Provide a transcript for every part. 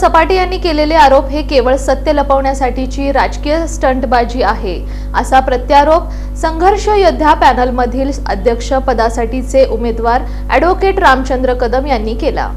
सपाटे यांनी केलेले आरोप हे केवळ सत्य लपवण्यासाठीची राजकीय स्टंटबाजी आहे. असा प्रत्यारोप संघर्ष योद्धा पॅनलमधील अध्यक्ष पदासाठीचे उमेदवार ॲडव्होकेट रामचंद्र कदम यांनी केला.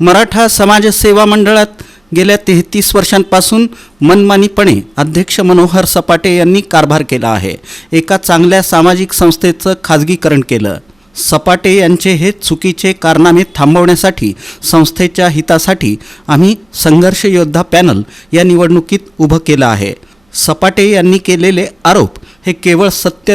मराठा समाज सेवा मंडळात गेल्या तेहतीस वर्षांपासून मनमानीपणे अध्यक्ष मनोहर सपाटे यांनी कारभार केला आहे. एका चांगल्या सामाजिक संस्थेचं खाजगीकरण केलं. सपाटे यांचे हे चुकीचे कारनामे थांबवण्यासाठी संस्थेच्या हितासाठी आम्ही संघर्ष योद्धा पॅनल या निवडणुकीत उभं केलं आहे. सपाटे यांनी केलेले आरोप हे केवळ सत्य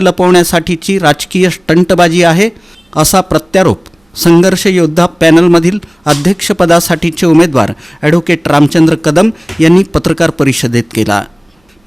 लपवण्यासाठीची राजकीय स्टंटबाजी आहे असा प्रत्यारोप संघर्ष योद्धा पॅनलमधील अध्यक्षपदासाठीचे उमेदवार ॲडव्होकेट रामचंद्र कदम यांनी पत्रकार परिषदेत केला.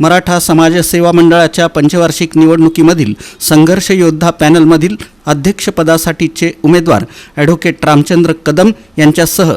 मराठा समाज सेवा मंडळाच्या पंचवार्षिक निवडणुकीमधील संघर्ष योद्धा पॅनलमधील अध्यक्षपदासाठीचे उमेदवार ॲडव्होकेट रामचंद्र कदम यांच्यासह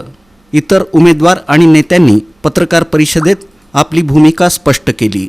इतर उमेदवार आणि नेत्यांनी पत्रकार परिषदेत आपली भूमिका स्पष्ट केली.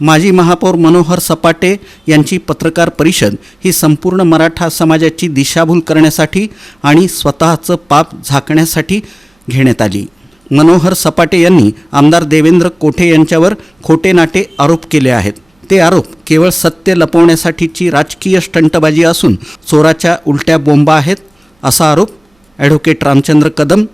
माजी महापौर मनोहर सपाटे यांची पत्रकार परिषद ही संपूर्ण मराठा समाजाची दिशाभूल करण्यासाठी आणि स्वतःचं पाप झाकण्यासाठी घेण्यात आली. मनोहर सपाटे यांनी आमदार देवेंद्र कोठे यांच्यावर खोटे नाटे आरोप केले आहेत. ते आरोप केवळ सत्य लपवण्यासाठीची राजकीय स्टंटबाजी असून चोराच्या उलट्या बोंबा आहेत असा आरोप ॲडव्होकेट रामचंद्र कदम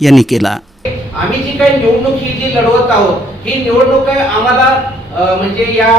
यांनी केला. आम्ही जी काही निवडणूक ही जी लढवत आहोत ही निवडणूक आम्हाला म्हणजे या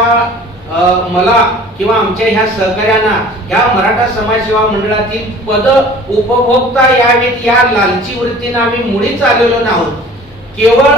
मला किंवा आमच्या ह्या सहकार्यांना या मराठा समाज सेवा मंडळातील पद उपभोक्ता यावेत या लालची वृत्तीनं आम्ही मुळीच आलेलो नाहोत. केवळ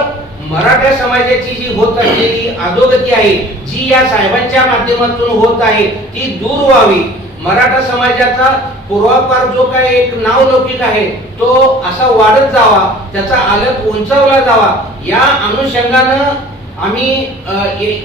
मराठा समाजाची जी होत असलेली अधोगती आहे जी या साहेबांच्या माध्यमातून होत आहे ती दूर व्हावी. मराठा समाजाचा पूर्वापार जो काय एक नावलौकिक आहे तो असा वाढत जावा त्याचा आलक उंचावला जावा. या अनुषंगानं आम्ही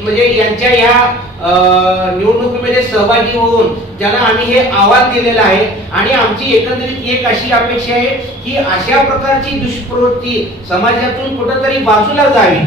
म्हणजे यांच्या या निवडणुकीमध्ये सहभागी होऊन ज्यांना आम्ही हे आव्हान दिलेलं आहे आणि आमची एकंदरीत एक अशी अपेक्षा आहे की अशा प्रकारची दुष्प्रवृत्ती समाजातून कुठंतरी बाजूला जावी.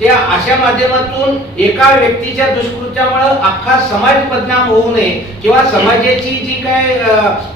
त्या अशा माध्यमातून एका व्यक्तीच्या दुष्कृत्यामुळे अख्खा समाज बदनाम होऊ नये किंवा समाजाची जी काय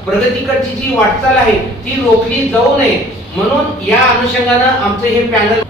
प्रगतीकडची जी वाटचाल आहे ती रोखली जाऊ नये. म्हणून या अनुषंगानं आमचं हे पॅनल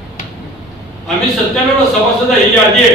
आम्ही सत्त्याण्णव सभासद ही यादी आहे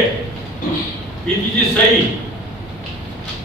ही तिची सही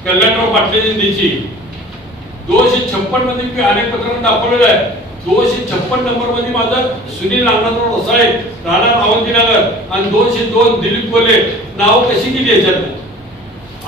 कल्याणराव पाटलेजींची दोनशे छप्पनमध्ये मी अनेक पत्रांना दाखवलेलं आहे. दोनशे छप्पन नंबरमध्ये माझं सुनील रामनाथराव रसाळे राणा अवंतीनगर आणि दोनशे दोन दिलीप कोल्हे नावं कशी गेली याच्यात?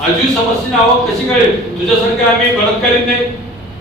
आजही समस्या नावं कशी कळेल तुझ्यासारखे आम्ही बलात्कारित नाही.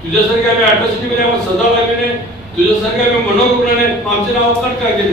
तुझ्यासारखे आम्ही अट्रॉसिटी मध्ये आम्हाला सजा लागली नाही. तुझ्यासारखे आम्ही मनोरुग्ण नाही. आमचे नाव कट का गेले?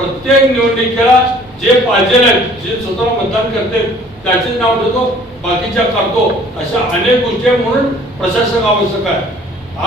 प्रत्येक निवडणुकीला जे पाहिजे आहेत जे स्वतः मतदान करते त्याचे नाव ठेवतो बाकीच्या करतो अशा अनेक गोष्टी म्हणून प्रशासक आवश्यक आहे.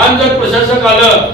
आज जर प्रशासक आलं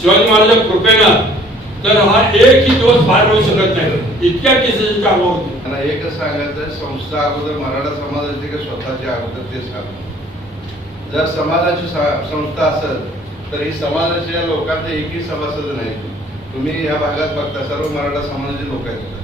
शिवाजी महाराज कृपेनं तर हा एकही दिवस बाहेर होऊ शकत नाही. इतक्या केसेसची कामं होते. मला एकच सांगायचं संस्था अगोदर मराठा समाजाची का स्वतःची अगोदर ते सांगा जर समाजाची संस्था असेल तर ही समाजाच्या लोकांचे एकही सभासद नाही. तुम्ही या भागात बघता सर्व मराठा समाजाचे लोक आहेत.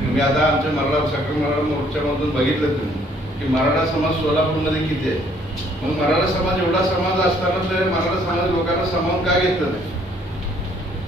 तुम्ही आता आमच्या मराठा सकल मराठा मोर्चामधून बघितलं तुम्ही की मराठा समाज सोलापूरमध्ये किती आहे. मग मराठा समाज एवढा समाज असताना तरी मराठा समाज लोकांना समान का घेतलं नाही?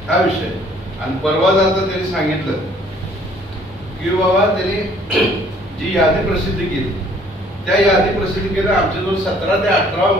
हा विषय. आणि परवा जाता त्यांनी सांगितलं की बाबा त्यांनी जी यादी प्रसिद्ध केली त्या यादी प्रसिद्ध केल्या आमचे जो सतरा ते अठरा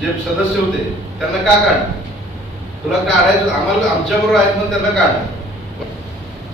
जे सदस्य होते त्यांना का काढलं? तुला काढायचं आम्हाला आमच्या बरोबर आहेत पण त्यांना काढलं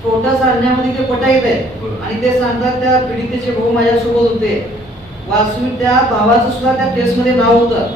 छोटा सांगण्यामध्ये ते पटाईत आहे बरोबर. आणि ते सांगतात त्या पीडितेचे भाऊ माझ्यासोबत होते. वास्तविक त्या भावाचं सुद्धा त्या प्रेसमध्ये नाव होतं.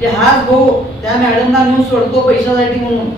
की हाच भाऊ त्या मॅडमला नेऊन सोडतो पैशासाठी म्हणून.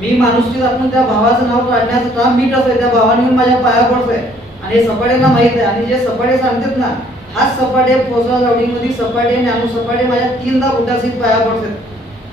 मी माणुसकीत आपण त्या भावाचं नाव काढण्याचं काम मी आहे त्या भावाने येऊन माझ्या पाया पडतोय. आणि हे सपाटेला माहीत आहे. आणि जे सपाटे सांगतात ना हाच सपाटे पोचवा मध्ये सपाटे ज्ञानू सपाटे माझ्या तीनदा बुटासीत पाया पडतात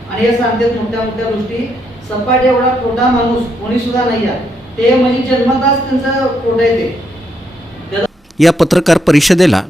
आणि हे सांगतात मोठ्या मोठ्या गोष्टी. सपाट एवढा खोटा माणूस कोणी सुद्धा नाही आहे. ते म्हणजे जन्मताच त्यांचं खोट आहे ते. या पत्रकार परिषदेला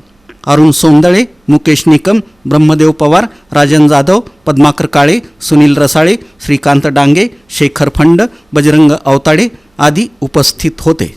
अरुण सोंदळे मुकेश निकम ब्रह्मदेव पवार राजन जाधव पद्माकर काळे सुनील रसाळे श्रीकांत डांगे शेखर फंड बजरंग अवताडे आदी उपस्थित होते.